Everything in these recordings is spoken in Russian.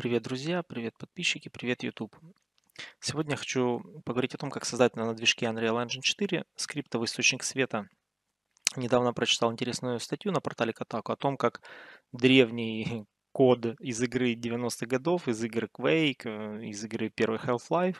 Привет, друзья, привет, подписчики, привет, YouTube. Сегодня я хочу поговорить о том, как создать на движке Unreal Engine 4 скриптовый источник света. Недавно прочитал интересную статью на портале Kotaku о том, как древний код из игры 90-х годов, из игры Quake, э, из игры первый Half-Life,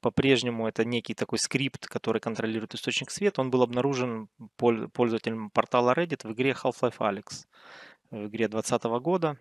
по-прежнему это некий такой скрипт, который контролирует источник света. Он был обнаружен пользователем портала Reddit в игре Half-Life Alyx в игре 2020 года.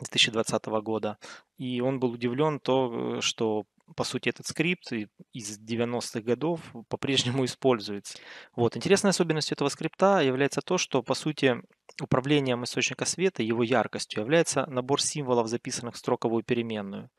2020 года. И он был удивлен то, что по сути, этот скрипт из 90-х годов по-прежнему используется. Вот. Интересной особенностью этого скрипта является то, что, по сути, управлением источника света, его яркостью, является набор символов, записанных в строковую переменную.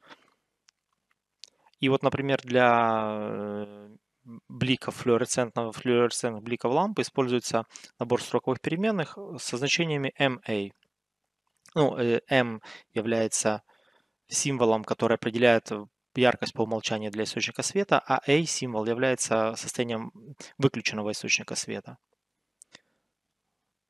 И вот, например, для э, бликов флуоресцентного флуоресцентных бликов лампы используется набор строковых переменных со значениями MA. Ну, э, M является символом, который определяет э, яркость по умолчанию для источника света, а A символ является состоянием выключенного источника света.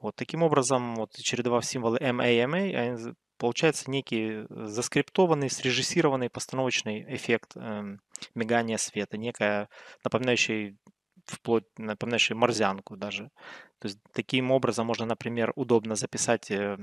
Вот таким образом, вот чередовав символы MA, MA, получается некий заскриптованный, срежиссированный постановочный эффект э, мигания света, некая напоминающий вплоть напоминающий морзянку даже. То есть таким образом можно, например, удобно записать э,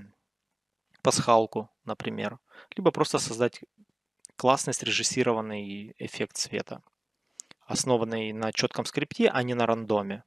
пасхалку, например, либо просто создать классный срежиссированный эффект света, основанный на четком скрипте, а не на рандоме.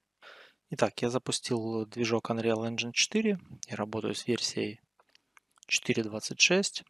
Итак, я запустил движок Unreal Engine 4 и работаю с версией 4.26.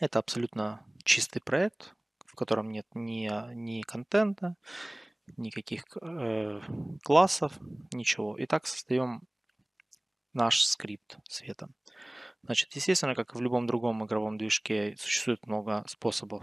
Это абсолютно чистый проект, в котором нет ни, ни контента, никаких э, классов, ничего. Итак, создаем наш скрипт света. Значит, естественно, как и в любом другом игровом движке, существует много способов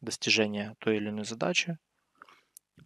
достижения той или иной задачи.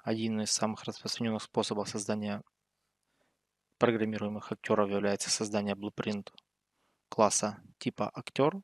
Один из самых распространенных способов создания программируемых актеров является создание blueprint класса типа актер.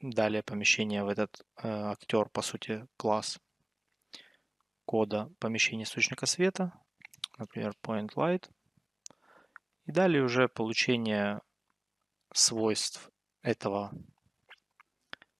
Далее помещение в этот э, актер, по сути, класс кода помещения источника света, например, point light – и далее уже получение свойств этого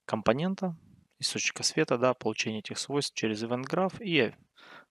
компонента, источника света, да, получение этих свойств через event graph и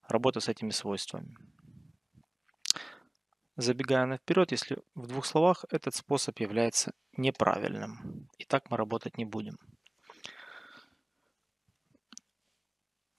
работа с этими свойствами. Забегая наперед, если в двух словах, этот способ является неправильным. И так мы работать не будем.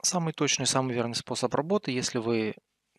Самый точный, самый верный способ работы, если вы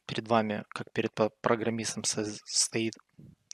перед вами, как перед программистом, стоит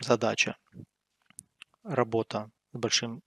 задача работа с большим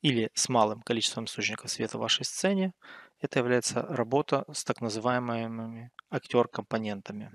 или с малым количеством источников света в вашей сцене, это является работа с так называемыми актер-компонентами,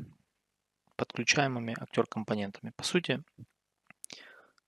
подключаемыми актер-компонентами. По сути,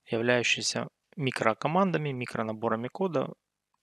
являющиеся микрокомандами, микронаборами кода,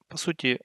по сути,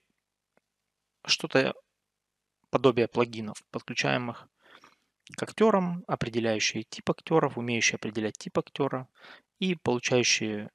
что-то подобие плагинов, подключаемых к актерам, определяющие тип актеров, умеющие определять тип актера и получающие,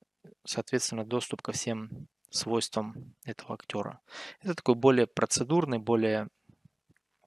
соответственно, доступ ко всем свойствам этого актера. Это такой более процедурный, более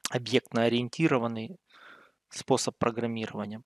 объектно ориентированный способ программирования.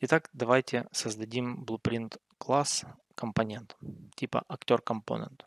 Итак, давайте создадим blueprint класс компонент типа актер компонент.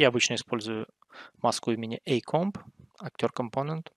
Я обычно использую маску имени acomp, актер компонент.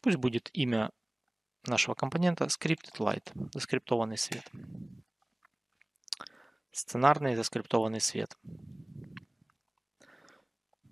Пусть будет имя нашего компонента scripted light, заскриптованный свет. Сценарный заскриптованный свет.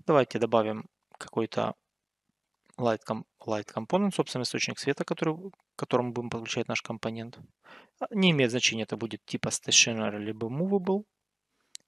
Давайте добавим какой-то light, light component, собственно, источник света, который, которому будем подключать наш компонент. Не имеет значения, это будет типа stationary либо movable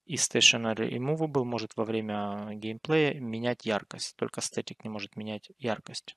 и Stationary и Movable может во время геймплея менять яркость. Только Static не может менять яркость.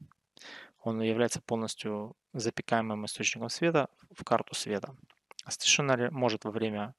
Он является полностью запекаемым источником света в карту света. А Stationary может во время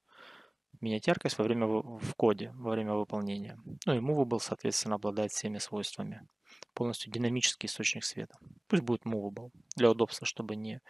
менять яркость во время в коде, во время выполнения. Ну и Movable, соответственно, обладает всеми свойствами. Полностью динамический источник света. Пусть будет Movable для удобства, чтобы не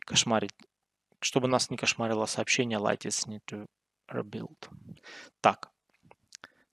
кошмарить, чтобы нас не кошмарило сообщение Light is need to rebuild. Так,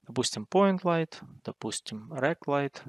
допустим, point light, допустим, rec light.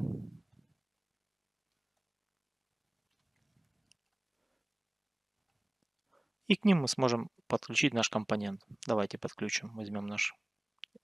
И к ним мы сможем подключить наш компонент. Давайте подключим. Возьмем наш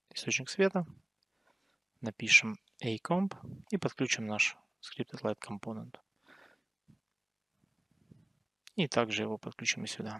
источник света, напишем acomp и подключим наш scripted light component. И также его подключим и сюда.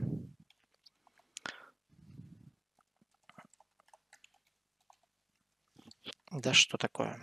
Да что такое?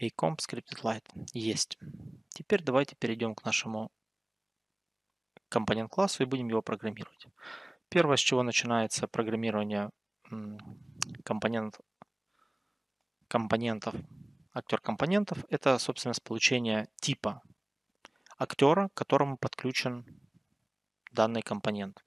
acomp scripted light. Есть. Теперь давайте перейдем к нашему компонент классу и будем его программировать. Первое, с чего начинается программирование компонент, компонентов, актер компонентов, это, собственно, с получения типа актера, к которому подключен данный компонент.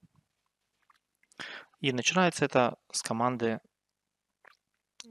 И начинается это с команды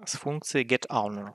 с функции getOwner.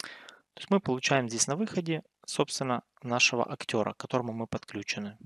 То есть мы получаем здесь на выходе, собственно, нашего актера, к которому мы подключены.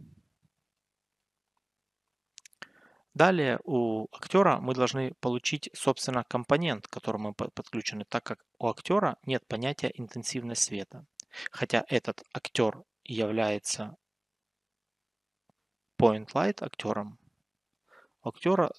Далее у актера мы должны получить, собственно, компонент, к которому мы подключены, так как у актера нет понятия интенсивность света. Хотя этот актер является point light актером, у актера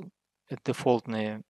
дефолтные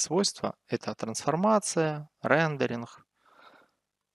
свойства – это трансформация, рендеринг,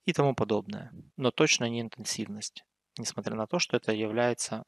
и тому подобное. Но точно не интенсивность, несмотря на то, что это является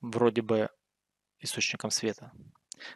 вроде бы источником света.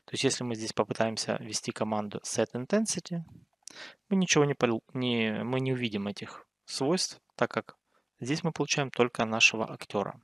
То есть если мы здесь попытаемся ввести команду setIntensity, мы ничего не, не, мы не увидим этих свойств, так как здесь мы получаем только нашего актера.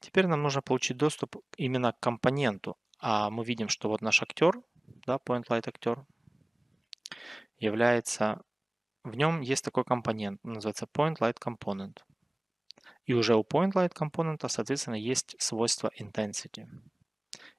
Теперь нам нужно получить доступ именно к компоненту, а мы видим, что вот наш актер, да, point light актер, является в нем есть такой компонент, называется PointLight Component. И уже у PointLight компонента, соответственно, есть свойство Intensity.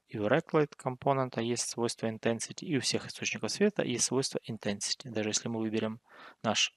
И у RectLight компонента есть свойство Intensity, и у всех источников света есть свойство Intensity. Даже если мы выберем наш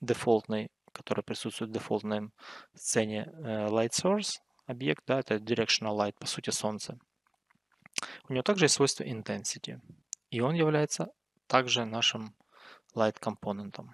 дефолтный, который присутствует в дефолтной сцене э, Light Source, объект, да, это Directional Light, по сути, Солнце. У него также есть свойство Intensity. И он является также нашим light компонентом.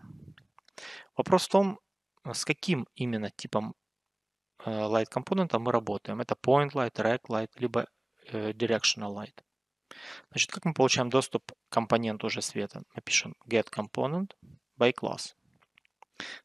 Вопрос в том, с каким именно типом э, light компонента мы работаем. Это point light, rect light, либо э, directional light. Значит, как мы получаем доступ к компоненту уже света? Мы пишем get component by class.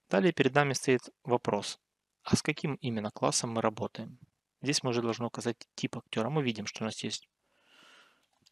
Далее перед нами стоит вопрос, а с каким именно классом мы работаем? Здесь мы уже должны указать тип актера. Мы видим, что у нас есть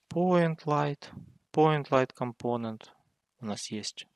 point light, point light component, у нас есть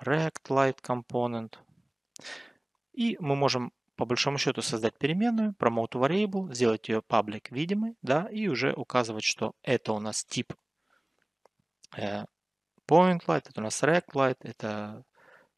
rect light component. И мы можем по большому счету создать переменную, promote variable, сделать ее public видимой, да, и уже указывать, что это у нас тип э, point light, это у нас rect light, это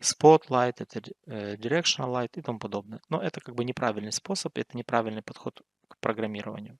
spotlight, это э, directional light и тому подобное. Но это как бы неправильный способ, это неправильный подход к программированию.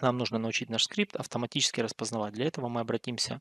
Нам нужно научить наш скрипт автоматически распознавать. Для этого мы обратимся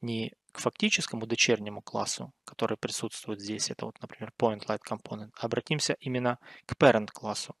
не к фактическому дочернему классу, который присутствует здесь, это вот, например, point component, а обратимся именно к parent классу,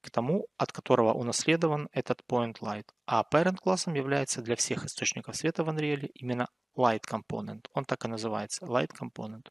к тому, от которого унаследован этот point light. А parent классом является для всех источников света в Unreal именно light component. Он так и называется, light component.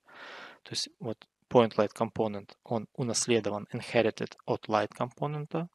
То есть вот point light component, он унаследован, inherited от light компонента,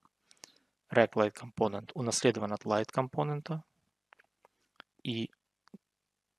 light component унаследован от light компонента, и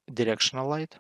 directional light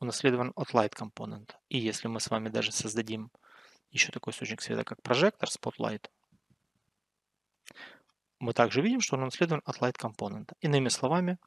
унаследован от light компонента. И если мы с вами даже создадим еще такой источник света, как прожектор, spotlight, мы также видим, что он унаследован от light компонента. Иными словами,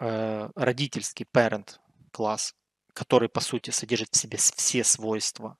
э, родительский parent класс, который по сути содержит в себе все свойства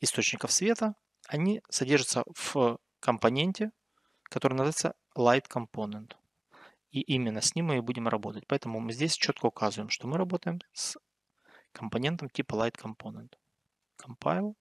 источников света, они содержатся в компоненте, который называется light component и именно с ним мы и будем работать. Поэтому мы здесь четко указываем, что мы работаем с компонентом типа light component. Compile.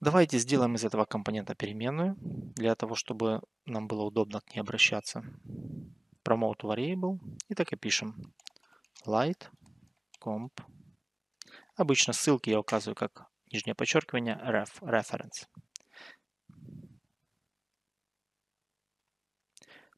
Давайте сделаем из этого компонента переменную, для того, чтобы нам было удобно к ней обращаться. Promote variable. И так и пишем. Light comp. Обычно ссылки я указываю как нижнее подчеркивание ref, reference.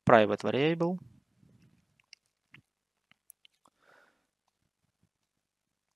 Private variable.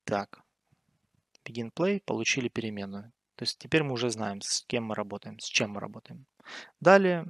Так. begin play, получили переменную. То есть теперь мы уже знаем, с кем мы работаем, с чем мы работаем. Далее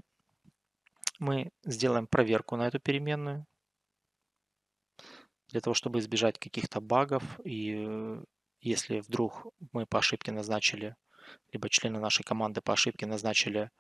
мы сделаем проверку на эту переменную для того, чтобы избежать каких-то багов. И э, если вдруг мы по ошибке назначили, либо члены нашей команды по ошибке назначили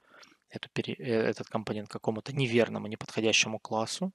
эту, э, этот компонент какому-то неверному, неподходящему классу,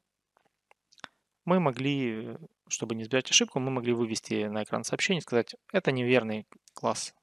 мы могли, чтобы не избежать ошибку, мы могли вывести на экран сообщение и сказать, это неверный класс,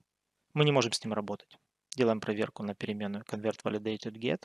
мы не можем с ним работать. Делаем проверку на переменную convertValidatedGet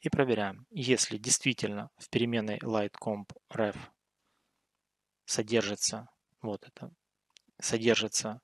и проверяем. Если действительно в переменной lightCompRef содержится вот это, содержится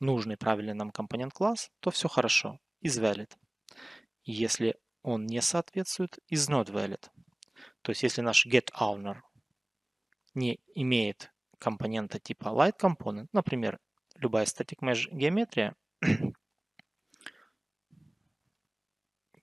нужный правильный нам компонент класс, то все хорошо. Is valid. Если он не соответствует, is not valid. То есть если наш getOwner не имеет компонента типа lightComponent, например, любая static mesh геометрия, где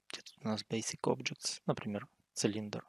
тут у нас basic objects, например, цилиндр.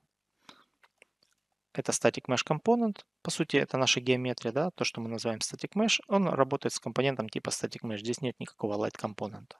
Это static mesh component. По сути, это наша геометрия, да, то, что мы называем static mesh. Он работает с компонентом типа static mesh. Здесь нет никакого light компонента.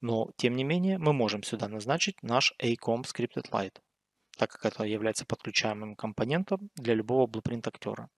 Но, тем не менее, мы можем сюда назначить наш acomp scripted light, так как это является подключаемым компонентом для любого blueprint актера.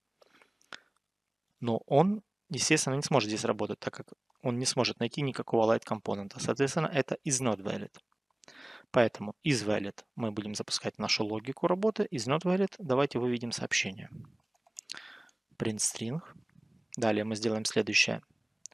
Но он естественно, не сможет здесь работать, так как он не сможет найти никакого light компонента. Соответственно, это is not valid. Поэтому is valid мы будем запускать нашу логику работы. Is not valid давайте выведем сообщение. Print string. Далее мы сделаем следующее.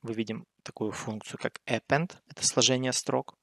Выведем такую функцию, как append. Это сложение строк.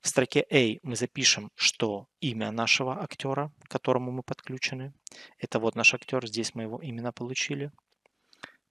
В строке A мы запишем, что имя нашего актера, к которому мы подключены. Это вот наш актер, здесь мы его именно получили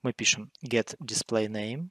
мы пишем get display name,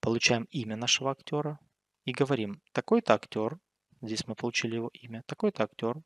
получаем имя нашего актера и говорим такой-то актер, здесь мы получили его имя, такой-то актер,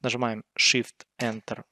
нажимаем Shift Enter,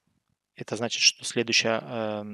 это значит, что следующая э,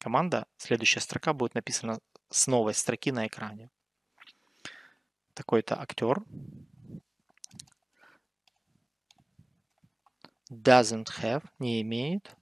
команда, следующая строка будет написана с новой строки на экране. Такой-то актер doesn't have, не имеет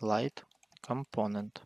light component.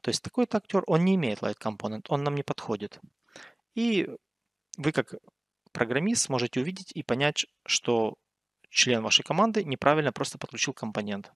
То есть такой-то актер, он не имеет light component, он нам не подходит. И вы как программист сможете увидеть и понять, что член вашей команды неправильно просто подключил компонент.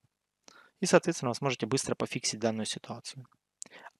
И, соответственно, вы сможете быстро пофиксить данную ситуацию.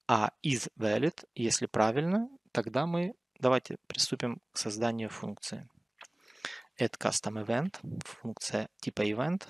А is valid, если правильно, тогда мы давайте приступим к созданию функции. Add custom event, функция типа event.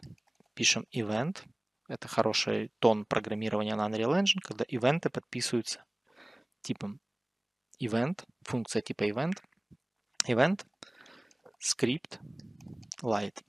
Пишем event, это хороший тон программирования на Unreal Engine, когда ивенты подписываются типом event, функция типа event, event, script, light.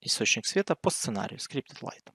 Источник света по сценарию, scripted light.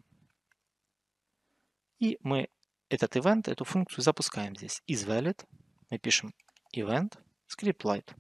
И мы этот event, эту функцию запускаем здесь. Is valid. Мы пишем event, script light.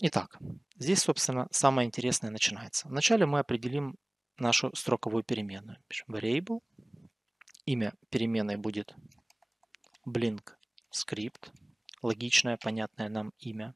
Итак, здесь, собственно, самое интересное начинается. Вначале мы определим нашу строковую переменную. Пишем variable. Имя переменной будет blink script. Логичное, понятное нам имя.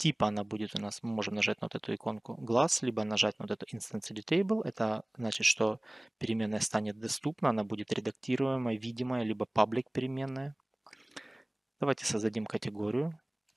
Типа она будет у нас, мы можем нажать на вот эту иконку glass, либо нажать на вот эту instance editable. Это значит, что переменная станет доступна, она будет редактируемая, видимая, либо public переменная. Давайте создадим категорию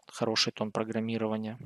хороший тон программирования.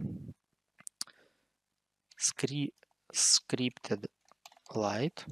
Scri scripted light.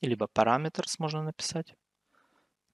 Либо parameters можно написать.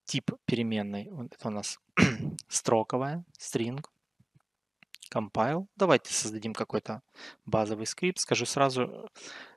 Тип переменной. Это у нас строковая, string. Compile. Давайте создадим какой-то базовый скрипт. Скажу сразу,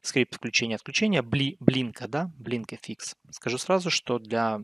скрипт включения-отключения, бли, блинка, да, блинка фикс. Скажу сразу, что для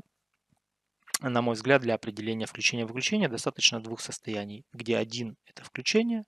на мой взгляд, для определения включения-выключения достаточно двух состояний, где один – это включение,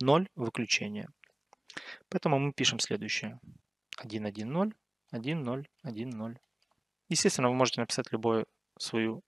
0 – выключение. Поэтому мы пишем следующее. 1, 1, 0, 1, 0, 1, 0. Естественно, вы можете написать любой свою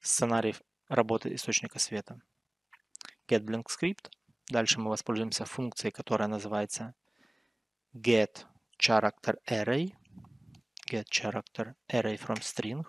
сценарий работы источника света. getBlinkScript. Дальше мы воспользуемся функцией, которая называется getCharacterArray. getCharacterArray from string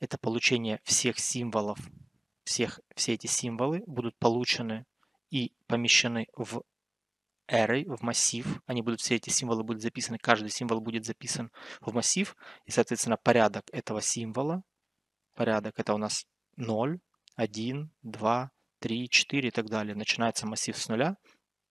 это получение всех символов. Всех, все эти символы будут получены и помещены в array, в массив. Они будут, все эти символы будут записаны, каждый символ будет записан в массив. И, соответственно, порядок этого символа, порядок это у нас 0, 1, 2, 3, 4 и так далее. Начинается массив с нуля.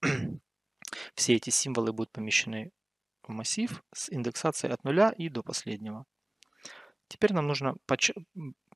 все эти символы будут помещены в массив с индексацией от нуля и до последнего. Теперь нам нужно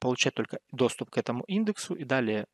получать только доступ к этому индексу и далее,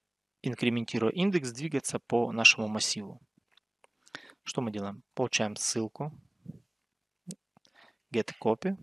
инкрементируя индекс, двигаться по нашему массиву. Что мы делаем? Получаем ссылку, get copy,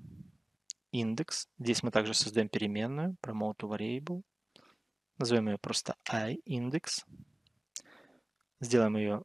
индекс. Здесь мы также создаем переменную, promote variable. Назовем ее просто iIndex. Сделаем ее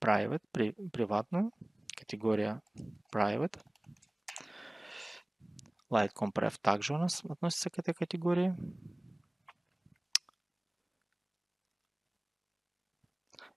private, при, приватную, категория private. LightCompref также у нас относится к этой категории.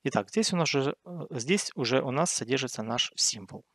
Итак, здесь у нас уже, э, здесь уже у нас содержится наш символ.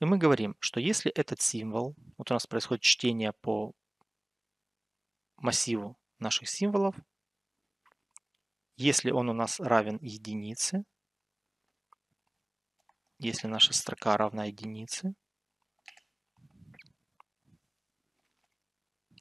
И мы говорим, что если этот символ, вот у нас происходит чтение по массиву наших символов, если он у нас равен единице, если наша строка равна единице,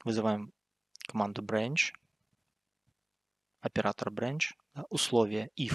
вызываем команду branch, оператор branch, да, условие if.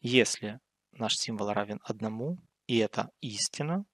Если наш символ равен одному, и это истина,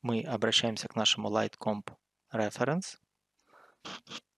мы обращаемся к нашему lightcomp reference,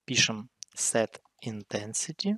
пишем set intensity.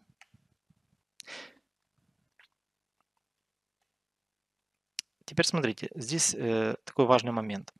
Теперь смотрите, здесь э, такой важный момент.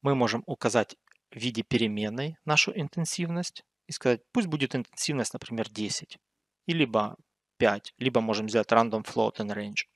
Мы можем указать в виде переменной нашу интенсивность и сказать, пусть будет интенсивность, например, 10, и либо 5, либо можем взять random float and range.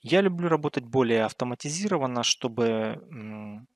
Я люблю работать более автоматизированно, чтобы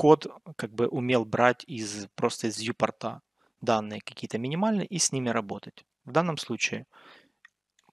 код как бы умел брать из просто из viewport данные какие-то минимальные и с ними работать. В данном случае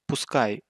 пускай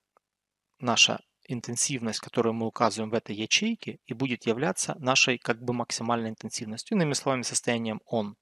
наша интенсивность, которую мы указываем в этой ячейке, и будет являться нашей как бы максимальной интенсивностью, иными словами, состоянием on.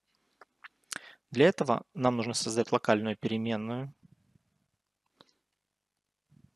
Для этого нам нужно создать локальную переменную.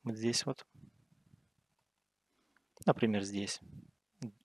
Вот здесь вот. Например, здесь.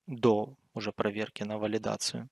До уже проверки на валидацию.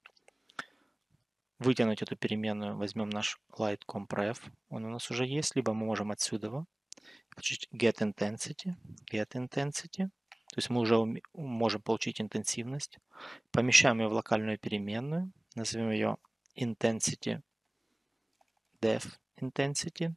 Вытянуть эту переменную, возьмем наш lightcompref, он у нас уже есть, либо мы можем отсюда получить get intensity, get intensity, то есть мы уже можем получить интенсивность, помещаем ее в локальную переменную, назовем ее intensity def intensity.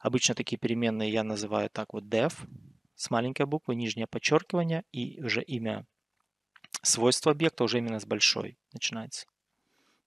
Обычно такие переменные я называю так вот def с маленькой буквы, нижнее подчеркивание и уже имя свойства объекта уже именно с большой начинается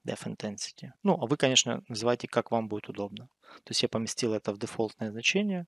def intensity. Ну, а вы, конечно, называйте, как вам будет удобно. То есть я поместил это в дефолтное значение,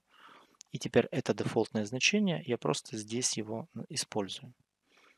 и теперь это дефолтное значение, я просто здесь его использую.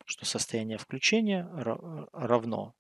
Что состояние включения равно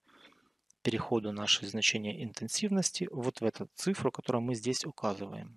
переходу нашей значения интенсивности вот в эту цифру, которую мы здесь указываем.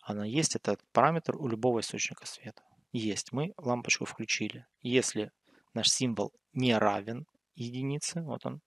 Она есть, этот параметр у любого источника света. Есть, мы лампочку включили. Если наш символ не равен единице, вот он,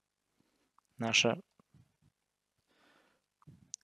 наша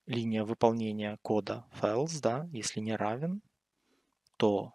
линия выполнения кода files, да, если не равен, то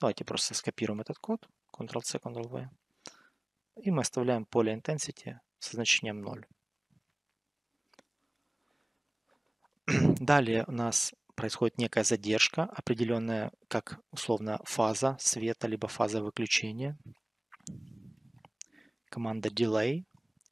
давайте просто скопируем этот код, Ctrl-C, Ctrl-V, и мы оставляем поле intensity со значением 0. Далее у нас происходит некая задержка, определенная как условно фаза света, либо фаза выключения. Команда delay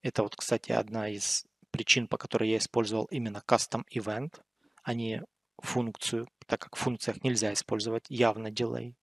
это вот, кстати, одна из причин, по которой я использовал именно custom event, а не функцию, так как в функциях нельзя использовать явно delay.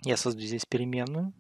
Я создаю здесь переменную.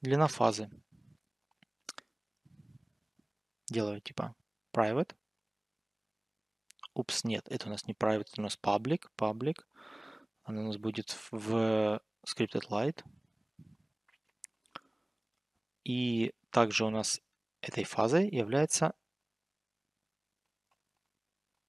Длина фазы. Делаю типа private. Упс, нет, это у нас не private, это у нас public, public. Она у нас будет в scripted light. И также у нас этой фазой является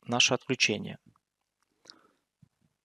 наше отключение.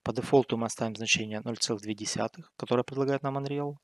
По дефолту мы оставим значение 0,2, которое предлагает нам Unreal.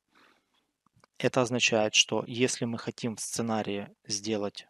Это означает, что если мы хотим в сценарии сделать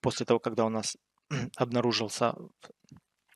после того, когда у нас обнаружился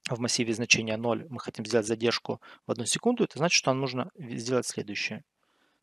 в массиве значения 0, мы хотим сделать задержку в одну секунду, это значит, что нам нужно сделать следующее.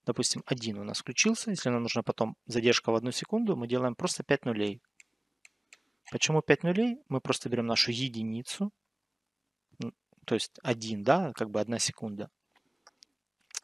Допустим, 1 у нас включился, если нам нужно потом задержка в одну секунду, мы делаем просто 5 нулей. Почему 5 нулей? Мы просто берем нашу единицу, то есть 1, да, как бы 1 секунда,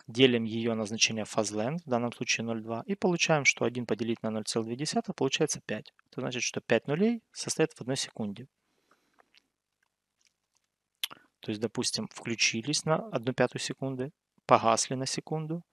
делим ее на значение fazlength, в данном случае 0,2, и получаем, что 1 поделить на 0,2 получается 5. Это значит, что 5 нулей состоит в 1 секунде. То есть, допустим, включились на 1 пятую секунды, погасли на секунду,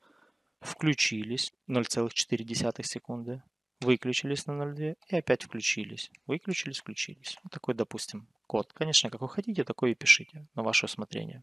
включились 0,4 секунды, выключились на 0,2 и опять включились. Выключились, включились. Вот такой, допустим, код. Конечно, как вы хотите, такой и пишите на ваше усмотрение.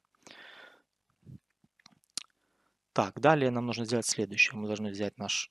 Так, далее нам нужно сделать следующее. Мы должны взять наш,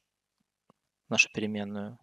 нашу переменную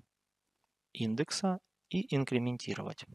индекса и инкрементировать.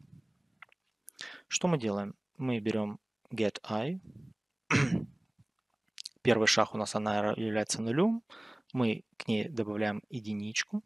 Что мы делаем? Мы берем getI. Первый шаг у нас она является нулем. Мы к ней добавляем единичку.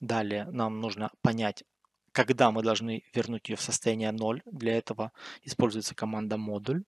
Далее нам нужно понять, когда мы должны вернуть ее в состояние 0. Для этого используется команда модуль.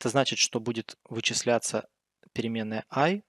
Это значит, что будет вычисляться переменная i,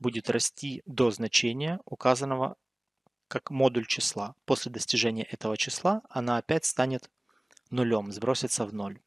будет расти до значения, указанного как модуль числа. После достижения этого числа она опять станет нулем, сбросится в ноль.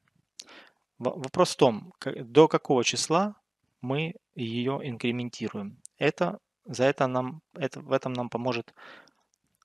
Вопрос в том, до какого числа мы ее инкрементируем. Это, за это нам, это, в этом нам поможет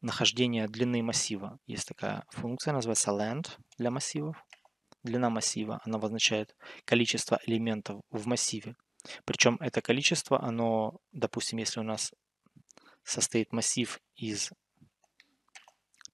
нахождение длины массива. Есть такая функция, называется length для массивов длина массива, она обозначает количество элементов в массиве. Причем это количество, оно, допустим, если у нас состоит массив из,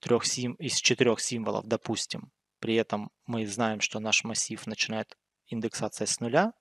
трех сим, из четырех символов, допустим, при этом мы знаем, что наш массив начинает индексация с нуля,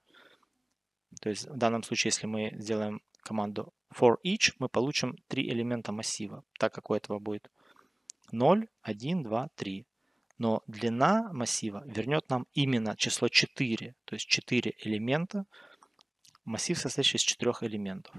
то есть в данном случае, если мы сделаем команду for each, мы получим три элемента массива, так как у этого будет 0, 1, 2, 3 но длина массива вернет нам именно число 4, то есть 4 элемента, массив, состоящий из 4 элементов.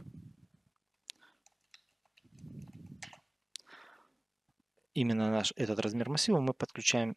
Именно наш, этот размер массива мы подключаем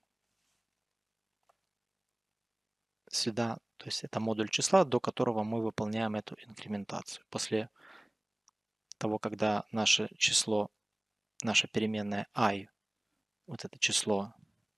сюда, то есть это модуль числа, до которого мы выполняем эту инкрементацию. После того, когда наше число, наша переменная i, вот это число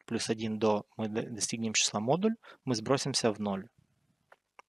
плюс 1 до мы достигнем числа модуль, мы сбросимся в 0.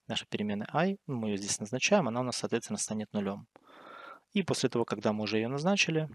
Наша переменная i, ну, мы ее здесь назначаем, она у нас, соответственно, станет нулем. И после того, когда мы уже ее назначили,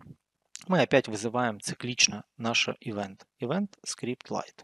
мы опять вызываем циклично наш event. Event script light.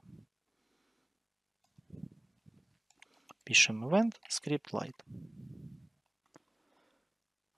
Пишем event script light.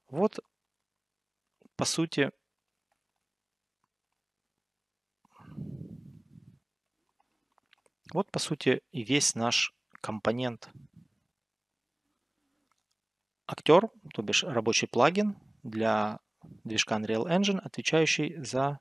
Вот, по сути, Вот, по сути, и весь наш компонент. Актер, то бишь рабочий плагин для движка Unreal Engine, отвечающий за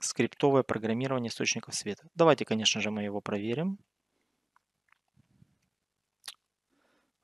скриптовое программирование источников света. Давайте, конечно же, мы его проверим.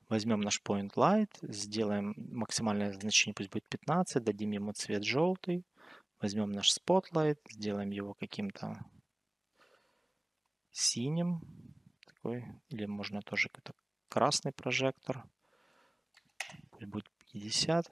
Возьмем наш Point Light, сделаем максимальное значение, пусть будет 15, дадим ему цвет желтый. Возьмем наш Spotlight, сделаем его каким-то синим. Такой, или можно тоже какой-то красный прожектор. Пусть будет 50.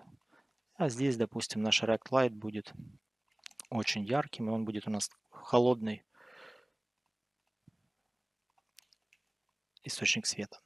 А здесь, допустим, наш Rect Light будет очень ярким, и он будет у нас холодный источник света.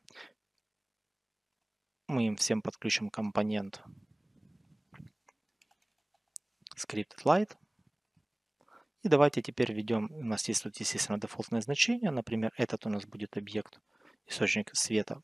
Мы им всем подключим компонент Scripted Light. И давайте теперь введем, у нас есть тут, естественно, дефолтное значение. Например, этот у нас будет объект источник света.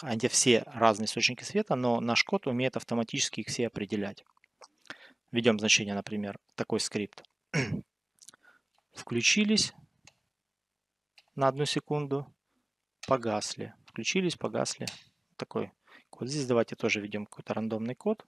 Они все разные источники света, но наш код умеет автоматически их все определять. Введем значение, например, такой скрипт. Включились на одну секунду, погасли. Включились, погасли. Такой код. Здесь давайте тоже введем какой-то рандомный код.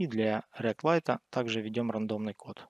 И для ReactLight также введем рандомный код.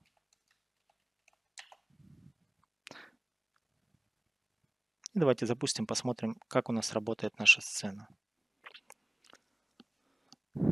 И давайте запустим, посмотрим, как у нас работает наша сцена.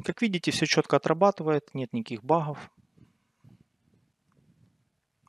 Как видите, все четко отрабатывает, нет никаких багов.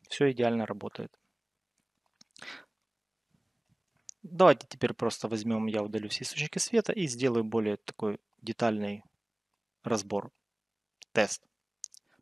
Все идеально работает. Давайте теперь просто возьмем, я удалю все источники света и сделаю более такой детальный разбор, тест.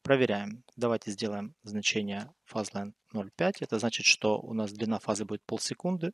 Проверяем. Давайте сделаем значение фазлайн 0,5. Это значит, что у нас длина фазы будет полсекунды.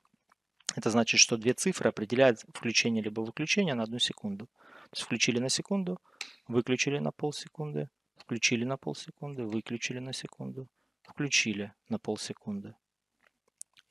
Это значит, что две цифры определяют включение либо выключение на одну секунду. То есть включили на секунду, выключили на полсекунды, включили на полсекунды, выключили на секунду, включили на полсекунды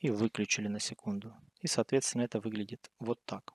и выключили на секунду. И, соответственно, это выглядит вот так.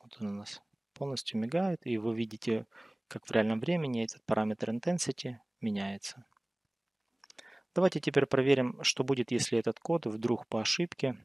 Вот он у нас полностью мигает, и вы видите, как в реальном времени этот параметр intensity меняется. Давайте теперь проверим, что будет, если этот код вдруг по ошибке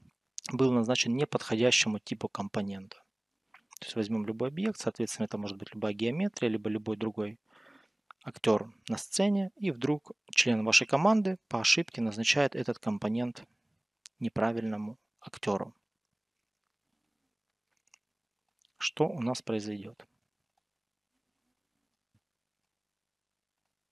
был назначен неподходящему типу компонента. То есть возьмем любой объект, соответственно, это может быть любая геометрия, либо любой другой актер на сцене, и вдруг член вашей команды по ошибке назначает этот компонент неправильному актеру. Что у нас произойдет?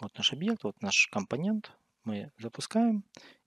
Вот наш объект, вот наш компонент. Мы запускаем,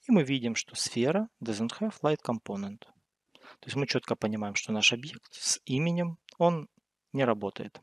и мы видим, что сфера doesn't have light component. То есть мы четко понимаем, что наш объект с именем, он не работает.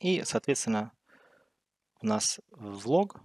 И, соответственно, у нас в лог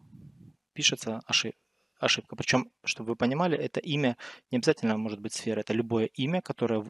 пишется ошибка ошибка. Причем, чтобы вы понимали, это имя не обязательно может быть сфера, это любое имя, которое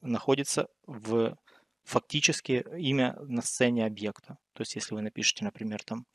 находится в фактически имя на сцене объекта. То есть, если вы напишете, например, там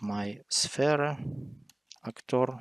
my sphere актор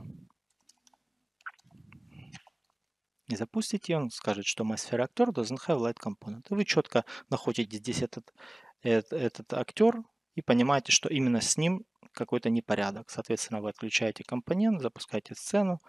и запустите, он скажет, что my sphere актор doesn't have light component. И вы четко находите здесь этот, этот, этот актер и понимаете, что именно с ним какой-то непорядок. Соответственно, вы отключаете компонент, запускаете сцену,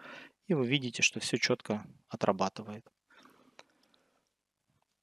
и вы видите, что все четко отрабатывает.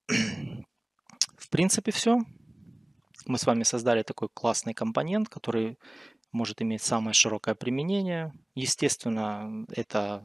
В принципе, все. Мы с вами создали такой классный компонент, который может иметь самое широкое применение. Естественно, это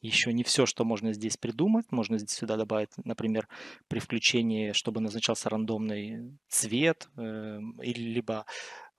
еще не все, что можно здесь придумать. Можно здесь сюда добавить, например, при включении, чтобы назначался рандомный цвет, э, или либо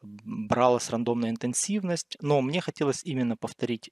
бралась рандомная интенсивность, но мне хотелось именно повторить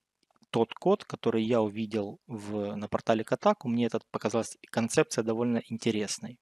тот код, который я увидел в, на портале Kotaku. Мне это показалась концепция довольно интересной.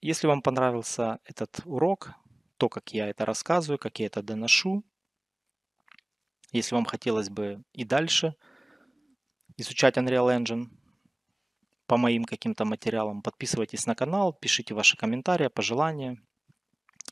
Если вам понравился этот урок, то, как я это рассказываю, как я это доношу, если вам хотелось бы и дальше изучать Unreal Engine по моим каким-то материалам, подписывайтесь на канал, пишите ваши комментарии, пожелания.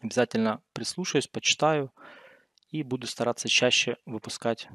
Обязательно прислушаюсь, почитаю и буду стараться чаще выпускать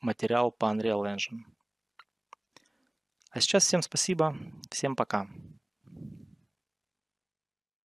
материал по Unreal Engine. А сейчас всем спасибо, всем пока.